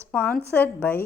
Sponsored by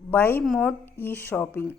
by mode E shopping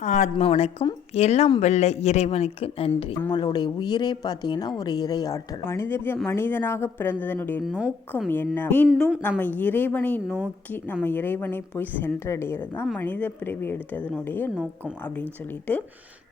ஆத்ம வணக்கம். எல்லாம் வெள்ள இறைவனுக்கு நன்றி. நம்மளுடைய உயிரே பார்த்தீங்கன்னா ஒரு இறை ஆற்றல். மனித மனிதனாக பிறந்ததனுடைய நோக்கம் என்ன? மீண்டும் நம்ம இறைவனை நோக்கி நம்ம இறைவனை போய் சென்றடைகிறது தான் மனித பிறவி எடுத்ததனுடைய நோக்கம் அப்படின்னு சொல்லிட்டு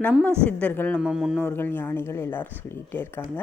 நம்ம சித்தர்கள் நம்ம முன்னோர்கள் ஞானிகள் எல்லாரும் சொல்லிக்கிட்டே இருக்காங்க.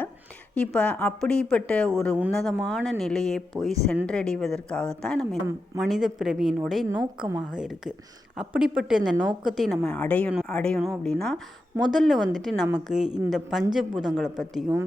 இப்போ அப்படிப்பட்ட ஒரு உன்னதமான நிலையை போய் சென்றடைவதற்காகத்தான் நம்ம மனித பிறவியினுடைய நோக்கமாக இருக்குது அப்படிப்பட்ட இந்த நோக்கத்தை நம்ம அடையணும் அடையணும் அப்படின்னா முதல்ல வந்துட்டு நமக்கு இந்த பஞ்சபூதங்களை பற்றியும்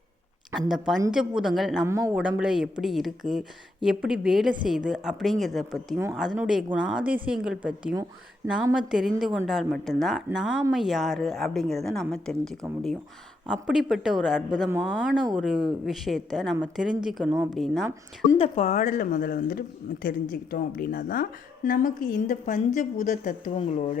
அந்த பஞ்சபூதங்கள் நம்ம உடம்புல எப்படி இருக்குது எப்படி வேலை செய்யுது அப்படிங்கிறத பற்றியும் அதனுடைய குணாதிசயங்கள் பற்றியும் நாம் தெரிந்து கொண்டால் மட்டும்தான் நாம் யார் அப்படிங்கிறத நம்ம தெரிஞ்சுக்க முடியும். அப்படிப்பட்ட ஒரு அற்புதமான ஒரு விஷயத்த நம்ம தெரிஞ்சுக்கணும் அப்படின்னா இந்த பாடலை முதல்ல வந்துட்டு தெரிஞ்சுக்கிட்டோம் அப்படின்னா தான் நமக்கு இந்த பஞ்சபூத தத்துவங்களோட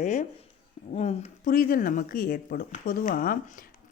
புரிதல் நமக்கு ஏற்படும். பொதுவாக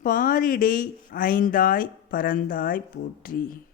பாரிடை ஐந்தாய் பறந்தாய் போற்றி.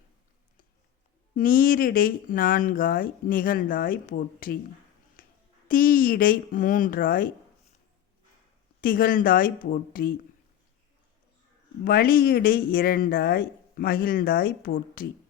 நீரிடை நான்காய் நிகழ்ந்தாய் போற்றி. தீயிடை மூன்றாய் திகழ்ந்தாய் போற்றி. வழியிடை இரண்டாய் மகிழ்ந்தாய் போற்றி.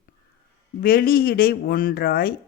வெளியிடை ஒன்றாய்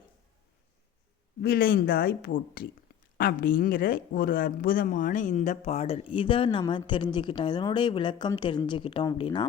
விளைந்தாய் போற்றி. அப்படிங்கிற ஒரு அற்புதமான இந்த பாடல். இதை நம்ம தெரிஞ்சுக்கிட்டோம். இதனுடைய விளக்கம் தெரிஞ்சுக்கிட்டோம் அப்படின்னா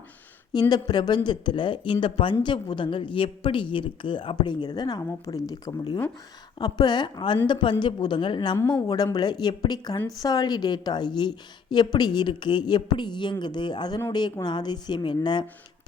இந்த பிரபஞ்சத்தில் இந்த பஞ்சபூதங்கள் எப்படி இருக்குது அப்படிங்கிறத நாம் புரிஞ்சிக்க முடியும். அப்போ அந்த பஞ்சபூதங்கள் நம்ம உடம்புல எப்படி கன்சாலிடேட் ஆகி எப்படி இருக்குது எப்படி இயங்குது அதனுடைய குணாதிசயம் என்ன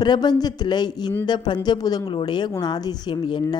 பிரபஞ்சத்தில் இந்த பஞ்சபூதங்களுடைய குணாதிசயம் என்ன?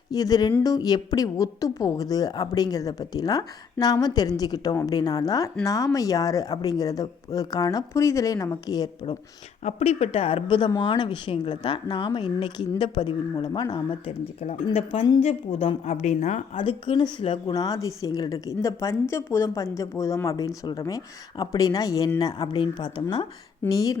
இது ரெண்டும் எப்படி ஒத்து போகுது அப்படிங்கிறத பற்றிலாம் நாம் தெரிஞ்சுக்கிட்டோம் அப்படின்னா தான் நாம் யார் அப்படிங்கிறதுக்கான புரிதலே நமக்கு ஏற்படும். அப்படிப்பட்ட அற்புதமான விஷயங்களை தான் நாம் இன்றைக்கி இந்த பதிவின் மூலமாக நாம் தெரிஞ்சுக்கலாம். இந்த பஞ்சபூதம் அப்படின்னா அதுக்குன்னு சில குணாதிசயங்கள் இருக்குது இந்த பஞ்சபூதம் பஞ்சபூதம் அப்படின்னு சொல்கிறோமே அப்படின்னா என்ன அப்படின்னு பார்த்தோம்னா நீர்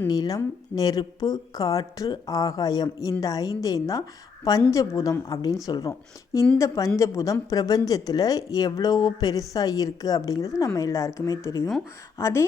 நிலம் நெருப்பு காற்று ஆகாயம். இந்த ஐந்தையும் தான் பஞ்சபூதம் அப்படின்னு சொல்கிறோம் இந்த பஞ்சபூதம் பிரபஞ்சத்தில் எவ்வளோ பெருசாக இருக்குது அப்படிங்கிறது நம்ம எல்லாருக்குமே தெரியும். அதே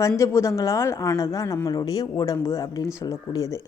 பஞ்சபூதங்களால் ஆனதுதான் நம்மளுடைய உடம்பு அப்படின்னு சொல்லக்கூடியது.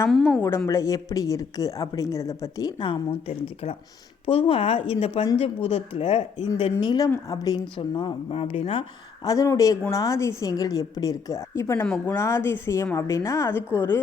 நம்ம உடம்புல எப்படி இருக்குது அப்படிங்கிறத பற்றி நாமும் தெரிஞ்சுக்கலாம். பொதுவாக இந்த பஞ்சபூதத்தில் இந்த நிலம் அப்படின்னு சொன்னோம் அப்படின்னா அதனுடைய குணாதிசயங்கள் எப்படி இருக்குது இப்போ நம்ம குணாதிசயம் அப்படின்னா அதுக்கு ஒரு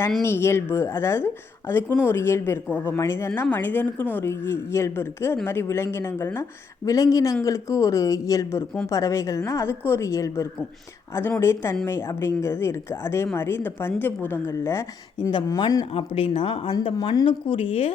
தண்ணி இயல்பு. அதாவது அதுக்குன்னு ஒரு இயல்பு இருக்கும். இப்போ மனிதன்னா மனிதனுக்குன்னு ஒரு இயல்பு இருக்குது அது மாதிரி விலங்கினங்கள்னால் விலங்கினங்களுக்கு ஒரு இயல்பு இருக்கும். பறவைகள்னால் அதுக்கு ஒரு இயல்பு இருக்கும். அதனுடைய தன்மை அப்படிங்கிறது இருக்குது அதே மாதிரி இந்த பஞ்சபூதங்களில் இந்த மண் அப்படின்னா அந்த மண்ணுக்குரிய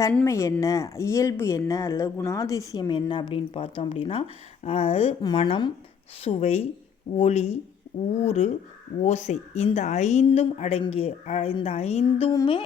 தன்மை என்ன? இயல்பு என்ன? அல்லது குணாதிசயம் என்ன அப்படின்னு பார்த்தோம் அப்படின்னா அது மனம் சுவை ஒளி ஊறு ஓசை. இந்த ஐந்தும் அடங்கிய இந்த ஐந்துமே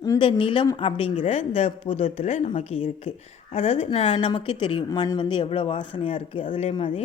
இந்த நிலம் அப்படிங்கிற இந்த புதத்தில் நமக்கு இருக்குது அதாவது ந நமக்கே தெரியும் மண் வந்து எவ்வளோ வாசனையாக இருக்குது அதிலே மாதிரி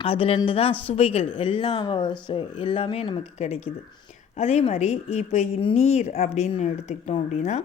அதுலேருந்து தான் சுவைகள் எல்லா எல்லாமே நமக்கு கிடைக்கிது. அதே மாதிரி இப்போ நீர் அப்படின்னு எடுத்துக்கிட்டோம் அப்படின்னா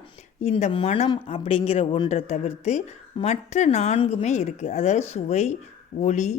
இந்த மனம் அப்படிங்கிற ஒன்றை தவிர்த்து மற்ற நான்குமே இருக்குது அதாவது சுவை ஒளி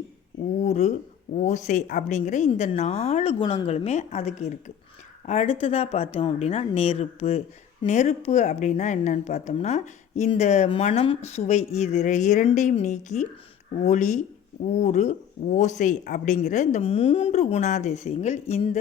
ஊறு ஓசை அப்படிங்கிற இந்த நாலு குணங்களுமே அதுக்கு இருக்குது அடுத்ததாக பார்த்தோம் அப்படின்னா நெருப்பு. நெருப்பு அப்படின்னா என்னன்னு பார்த்தோம்னா இந்த மனம் சுவை இது இரண்டையும் நீக்கி ஒளி ஊறு ஓசை அப்படிங்கிற இந்த மூன்று குணாதிசயங்கள் இந்த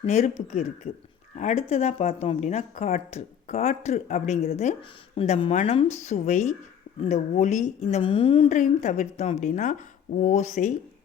நெருப்புக்கு இருக்குது அடுத்ததாக பார்த்தோம் அப்படின்னா காற்று. காற்று அப்படிங்கிறது இந்த மனம் சுவை இந்த ஒளி இந்த மூன்றையும் தவிர்த்தோம் அப்படின்னா ஓசை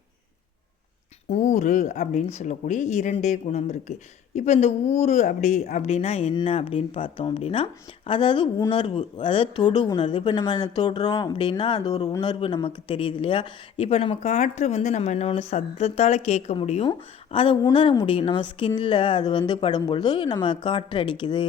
ஊறு அப்படின்னு சொல்லக்கூடிய இரண்டே குணம் இருக்குது இப்போ இந்த ஊறு அப்படி அப்படின்னா என்ன அப்படின்னு பார்த்தோம் அப்படின்னா அதாவது உணர்வு அதாவது தொடு உணர்வு. இப்போ நம்ம தொடுறோம் அப்படின்னா அது ஒரு உணர்வு நமக்கு தெரியுது இல்லையா? இப்போ நம்ம காற்று வந்து நம்ம என்ன ஒன்று சத்தத்தால் கேட்க முடியும். அதை உணர முடியும். நம்ம ஸ்கின்னில் அது வந்து படும்பொழுது நம்ம காற்று அடிக்குது.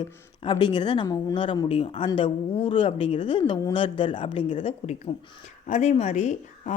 அப்படிங்கிறத நம்ம உணர முடியும். அந்த ஊர் அப்படிங்கிறது இந்த உணர்தல் அப்படிங்கிறத குறிக்கும். அதே மாதிரி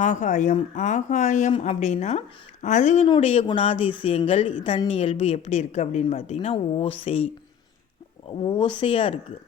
ஆகாயம். ஆகாயம் அப்படின்னா அதுவினுடைய குணாதிசயங்கள் தண்ணி இயல்பு எப்படி இருக்குது அப்படின்னு பார்த்திங்கன்னா ஓசை. ஓசையாக இருக்குது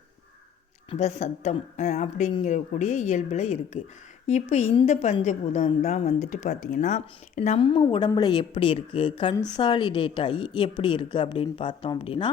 இப்போ சத்தம் அப்படிங்கிறக்கூடிய இயல்பில் இருக்குது இப்போ இந்த பஞ்சபூதம் தான் வந்துட்டு பார்த்திங்கன்னா நம்ம உடம்புல எப்படி இருக்குது கன்சாலிடேட் ஆகி எப்படி இருக்குது அப்படின்னு பார்த்தோம் அப்படின்னா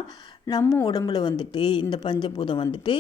நம்ம உடம்புல வந்துட்டு இந்த பஞ்சபூதம் வந்துட்டு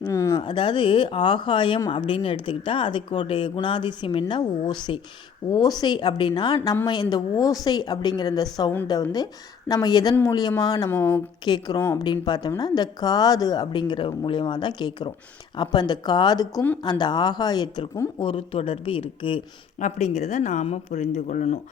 அதாவது ஆகாயம் அப்படின்னு எடுத்துக்கிட்டால் அதுக்குடைய குணாதிசயம் என்ன? ஓசை. ஓசை அப்படின்னா நம்ம இந்த ஓசை அப்படிங்கிற இந்த சவுண்டை வந்து நம்ம எதன் மூலியமாக நம்ம கேட்குறோம் அப்படின்னு பார்த்தோம்னா இந்த காது அப்படிங்கிற மூலியமாக தான் கேட்குறோம். அப்போ அந்த காதுக்கும் அந்த ஆகாயத்திற்கும் ஒரு தொடர்பு இருக்குது அப்படிங்கிறத நாம் புரிந்து கொள்ளணும்.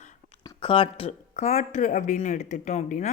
காற்று காற்று அப்படின்னு எடுத்துட்டோம் அப்படின்னா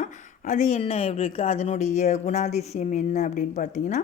அது என்ன இருக்குது அதனுடைய குணாதிசயம் என்ன அப்படின்னு பார்த்தீங்கன்னா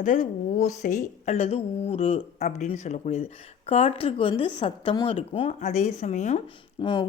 அதாவது ஓசை அல்லது ஊறு அப்படின்னு சொல்லக்கூடியது. காற்றுக்கு வந்து சத்தமும் இருக்கும். அதே சமயம்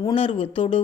உணர்வு தொடு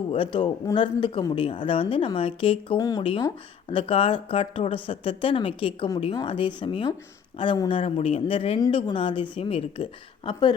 உணர்ந்துக்க முடியும். அதை வந்து நம்ம கேட்கவும் முடியும். அந்த கா காற்றோட சத்தத்தை நம்ம கேட்க முடியும். அதே சமயம் அதை உணர முடியும். இந்த ரெண்டு குணாதிசயம் இருக்குது அப்போ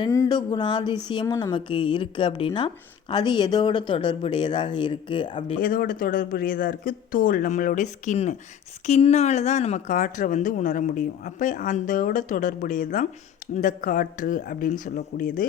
ரெண்டு குணாதிசயமும் நமக்கு இருக்குது அப்படின்னா அது எதோட தொடர்புடையதாக இருக்குது அப்படி எதோட தொடர்புடையதாக இருக்குது தோல் நம்மளுடைய ஸ்கின்னு ஸ்கின்னால் தான் நம்ம காற்றை வந்து உணர முடியும். அப்போ அதோட தொடர்புடையது தான் இந்த காற்று அப்படின்னு சொல்லக்கூடியது.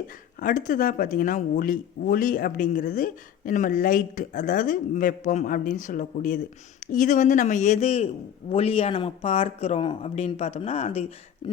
அடுத்ததாக பார்த்திங்கன்னா ஒளி. ஒளி அப்படிங்கிறது நம்ம லைட்டு அதாவது வெப்பம் அப்படின்னு சொல்லக்கூடியது. இது வந்து நம்ம எது ஒளியாக நம்ம பார்க்குறோம் அப்படின்னு பார்த்தோம்னா அது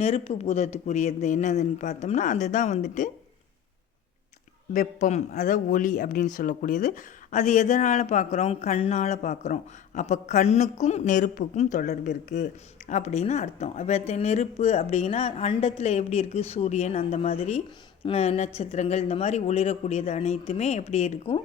நெருப்பு பூதத்துக்குரியது என்னதுன்னு பார்த்தோம்னா அதுதான் வந்துட்டு வெப்பம் அதாவது ஒளி அப்படின்னு சொல்லக்கூடியது. அது எதனால் பார்க்குறோம் கண்ணால் பார்க்குறோம் அப்போ கண்ணுக்கும் நெருப்புக்கும் தொடர்பு இருக்குது அப்படின்னு அர்த்தம். அப்போ நெருப்பு அப்படின்னா அண்டத்தில் எப்படி இருக்குது சூரியன் அந்த மாதிரி நட்சத்திரங்கள் இந்த மாதிரி ஒளிரக்கூடியது அனைத்துமே எப்படி இருக்கும்?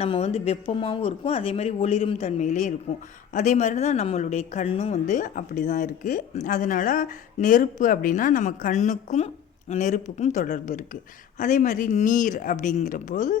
நம்ம வந்து வெப்பமாகவும் இருக்கும். அதே மாதிரி ஒளிரும் தன்மையிலையும் இருக்கும். அதே மாதிரி தான் நம்மளுடைய கண்ணும் வந்து அப்படி தான் இருக்குது அதனால் நெருப்பு அப்படின்னா நம்ம கண்ணுக்கும் நெருப்புக்கும் தொடர்பு இருக்குது அதே மாதிரி நீர் அப்படிங்கிற போது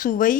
சுவை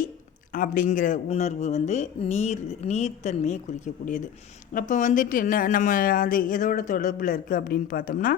அப்படிங்கிற உணர்வு வந்து நீர் நீர்த்தன்மையை குறிக்கக்கூடியது. அப்போ வந்துட்டு என்ன நம்ம அது எதோட தொடர்பில் இருக்குது அப்படின்னு பார்த்தோம்னா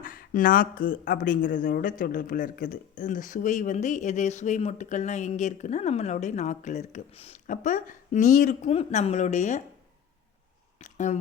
நாக்கு அப்படிங்கிறதோட தொடர்பில் இருக்குது. இந்த சுவை வந்து எது சுவை மொட்டுக்கள்லாம் எங்கே இருக்குதுன்னா நம்மளுடைய நாக்கில் இருக்குது அப்போ நீருக்கும் நம்மளுடைய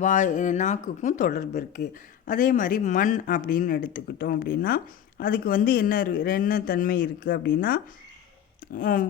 வாய் நாக்குக்கும் தொடர்பு இருக்குது அதே மாதிரி மண் அப்படின்னு எடுத்துக்கிட்டோம் அப்படின்னா அதுக்கு வந்து என்ன என்ன தன்மை இருக்குது அப்படின்னா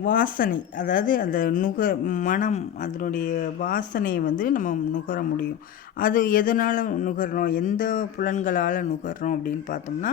வாசனை. அதாவது அந்த நுக மனம் அதனுடைய வாசனையை வந்து நம்ம நுகர முடியும். அது எதனால் நுகர்றோம்? எந்த புலன்களால் நுகர்றோம் அப்படின்னு பார்த்தோம்னா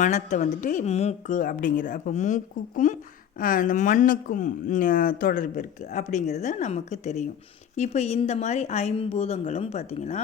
மனத்தை வந்துட்டு மூக்கு அப்படிங்கிறது அப்போ மூக்குக்கும் அந்த மண்ணுக்கும் தொடர்பு இருக்குது அப்படிங்கிறது நமக்கு தெரியும். இப்போ இந்த மாதிரி ஐம்பூதங்களும் பார்த்திங்கன்னா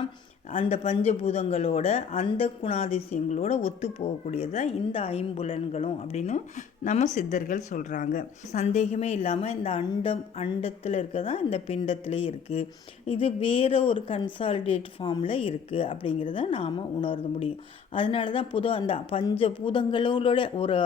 அந்த பஞ்சபூதங்களோட அந்த குணாதிசயங்களோட ஒத்து போகக்கூடியது தான் இந்த ஐம்புலன்களும் அப்படின்னு நம்ம சித்தர்கள் சொல்கிறாங்க சந்தேகமே இல்லாமல் இந்த அண்டம் அண்டத்தில் இருக்க தான் இந்த பிண்டத்துலேயே இருக்குது இது வேறு ஒரு கன்சாலிடேட் ஃபார்மில் இருக்குது அப்படிங்கிறத நாம் உணர்ந்த முடியும். அதனால தான் புது அந்த பஞ்சபூதங்களோட ஒரு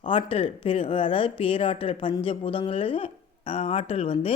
ஆற்றல் பெரு அதாவது பேராற்றல் பஞ்சபூதங்களில் ஆற்றல் வந்து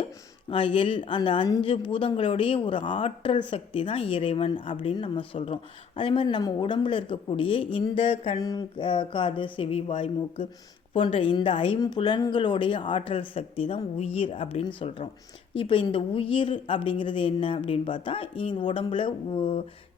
எல் அந்த அஞ்சு பூதங்களோடைய ஒரு ஆற்றல் சக்தி தான் இறைவன் அப்படின்னு நம்ம சொல்கிறோம் அதே மாதிரி நம்ம உடம்பில் இருக்கக்கூடிய இந்த கண் காது செவி வாய் மூக்கு போன்ற இந்த ஐம்புலன்களுடைய ஆற்றல் சக்தி தான் உயிர் அப்படின்னு சொல்கிறோம் இப்போ இந்த உயிர் அப்படிங்கிறது என்ன அப்படின்னு பார்த்தா இந்த உடம்புல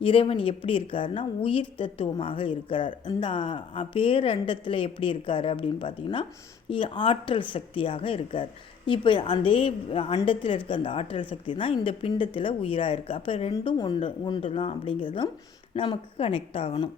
இறைவன் எப்படி இருக்காருன்னா உயிர் தத்துவமாக இருக்கிறார். இந்த பேரண்டத்தில் எப்படி இருக்கார் அப்படின்னு பார்த்தீங்கன்னா ஆற்றல் சக்தியாக இருக்கார். இப்போ அதே அண்டத்தில் இருக்க அந்த ஆற்றல் சக்தி தான் இந்த பிண்டத்தில் உயிராக இருக்குது அப்போ ரெண்டும் ஒன்று ஒன்று தான் அப்படிங்கிறதும் நமக்கு கனெக்ட் ஆகணும்.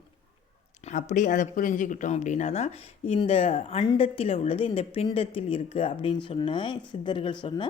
அப்படி அதை புரிஞ்சுக்கிட்டோம் அப்படின்னா தான் இந்த அண்டத்தில் உள்ளது இந்த பிண்டத்தில் இருக்குது அப்படின்னு சொன்ன சித்தர்கள் சொன்ன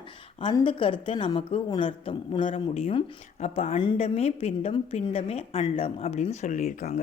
அந்த கருத்தை நமக்கு உணர்த்த உணர முடியும். அப்போ அண்டமே பிண்டம் பிண்டமே அண்டம் அப்படின்னு சொல்லியிருக்காங்க.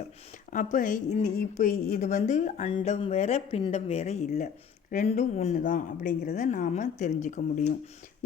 அப்போ இந்த இப்போ இது வந்து அண்டம் வேற பிண்டம் வேற இல்லை. ரெண்டும் ஒன்று தான் அப்படிங்கிறத நாம் தெரிஞ்சுக்க முடியும்.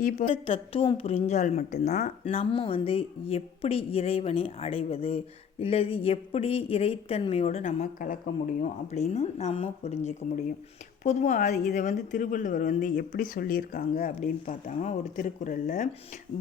இப்போ தத்துவம் புரிஞ்சால் மட்டும்தான் நம்ம வந்து எப்படி இறைவனை அடைவது இல்லை எப்படி இறைத்தன்மையோடு நம்ம கலக்க முடியும் அப்படின்னு நம்ம புரிஞ்சிக்க முடியும். பொதுவாக இதை வந்து திருவள்ளுவர் வந்து எப்படி சொல்லியிருக்காங்க அப்படின்னு பார்த்தாங்க. ஒரு திருக்குறளில்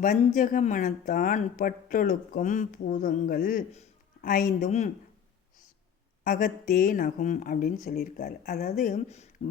வஞ்சக மனத்தான் பட்டொழுக்கம் பூதங்கள் ஐந்தும் அகத்தே நகும் அப்படின்னு சொல்லியிருக்காரு. அதாவது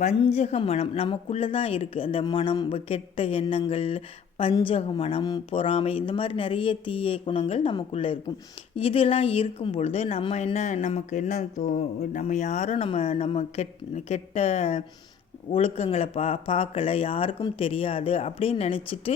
வஞ்சக மனம் நமக்குள்ளே தான் இருக்குது அந்த மனம் கெட்ட எண்ணங்கள் வஞ்சக மனம் பொறாமை இந்த மாதிரி நிறைய தீய குணங்கள் நமக்குள்ளே இருக்கும். இதெல்லாம் இருக்கும் பொழுது நம்ம என்ன நமக்கு என்ன தோ நம்ம யாரும் நம்ம நம்ம கெட் கெட்ட ஒழுக்கங்களை பா பார்க்கல யாருக்கும் தெரியாது அப்படின்னு நினச்சிட்டு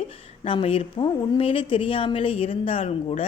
நம்ம இருப்போம். உண்மையிலே தெரியாமலே இருந்தாலும் கூட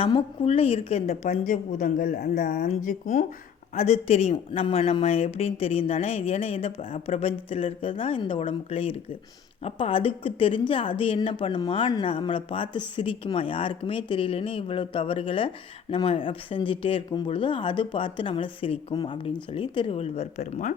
நமக்குள்ளே இருக்க இந்த பஞ்சபூதங்கள் அந்த அஞ்சுக்கும் அது தெரியும். நம்ம நம்ம எப்படின்னு தெரியும் தானே? இது ஏன்னா எந்த பிரபஞ்சத்தில் இருக்கிறது தான் இந்த உடம்புக்குள்ளே இருக்குது அப்போ அதுக்கு தெரிஞ்சு அது என்ன பண்ணுமா? நம்மளை பார்த்து சிரிக்குமா? யாருக்குமே தெரியலன்னு இவ்வளோ தவறுகளை நம்ம செஞ்சிட்டே இருக்கும் பொழுது அது பார்த்து நம்மளை சிரிக்கும் அப்படின்னு சொல்லி திருவள்ளுவர் பெருமான்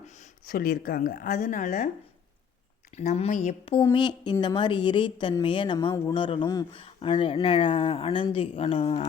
சொல்லியிருக்காங்க. அதனால் நம்ம எப்போவுமே இந்த மாதிரி இறைத்தன்மையை நம்ம உணரணும். அணைஞ்சு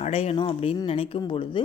அடையணும் அப்படின்னு நினைக்கும் பொழுது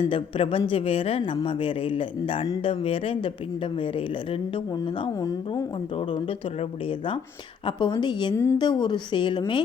இந்த பிரபஞ்சம் வேறு நம்ம வேறு இல்லை. இந்த அண்டம் வேறு இந்த பிண்டம் வேறு இல்லை. ரெண்டும் ஒன்று தான் ஒன்றும் ஒன்றோடு ஒன்று தொடர்புடையது தான் அப்போ வந்து எந்த ஒரு செயலுமே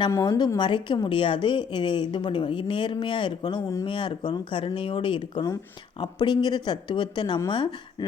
நம்ம வந்து மறைக்க முடியாது. இது இது பண்ணி நேர்மையாக இருக்கணும் உண்மையாக இருக்கணும் கருணையோடு இருக்கணும் அப்படிங்கிற தத்துவத்தை நம்ம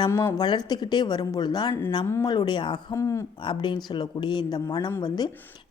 நம்ம வளர்த்துக்கிட்டே வரும்பொழுது தான் நம்மளுடைய அகம் அப்படின்னு சொல்லக்கூடிய இந்த மனம் வந்து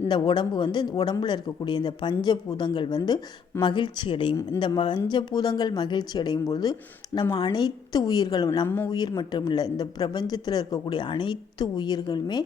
இந்த உடம்பு வந்து உடம்புல இருக்கக்கூடிய இந்த பஞ்சபூதங்கள் வந்து மகிழ்ச்சி அடையும் இந்த பஞ்சபூதங்கள் மகிழ்ச்சி அடையும் பொழுது நம்ம அனைத்து உயிர்களும் நம்ம உயிர் மட்டும் இல்லை இந்த பிரபஞ்சத்தில் இருக்கக்கூடிய அனைத்து உயிர்களுமே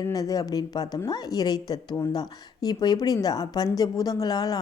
என்னது அப்படின்னு பார்த்தோம்னா இறை தத்துவம் தான் இப்போ எப்படி இந்த பஞ்சபூதங்களால்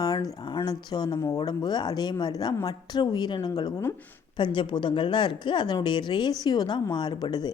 ஆணைச்சோம் நம்ம உடம்பு அதே மாதிரி தான் மற்ற உயிரினங்களும் பஞ்சபூதங்கள் தான் இருக்குது. அதனுடைய ரேசியோ தான் மாறுபடுது.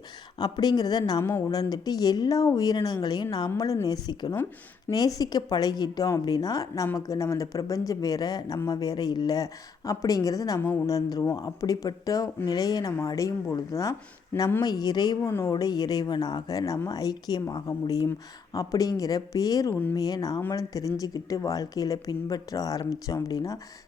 அப்படிங்கிறத நம்ம உணர்ந்துட்டு எல்லா உயிரினங்களையும் நம்மளும் நேசிக்கணும். நேசிக்க பழகிட்டோம் அப்படின்னா நமக்கு நம்ம இந்த பிரபஞ்சம் வேறு நம்ம வேறு இல்லை அப்படிங்கிறது நம்ம உணர்ந்துருவோம். அப்படிப்பட்ட நிலையை நம்ம அடையும் பொழுது தான் நம்ம இறைவனோடு இறைவனாக நம்ம ஐக்கியமாக முடியும் அப்படிங்கிற பேர் உண்மையை நாமளும் தெரிஞ்சுக்கிட்டு வாழ்க்கையில் பின்பற்ற ஆரம்பித்தோம் அப்படின்னா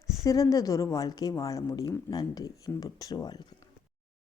சிறந்ததொரு வாழ்க்கை வாழ முடியும். நன்றி. இன்புற்று வாழ்க.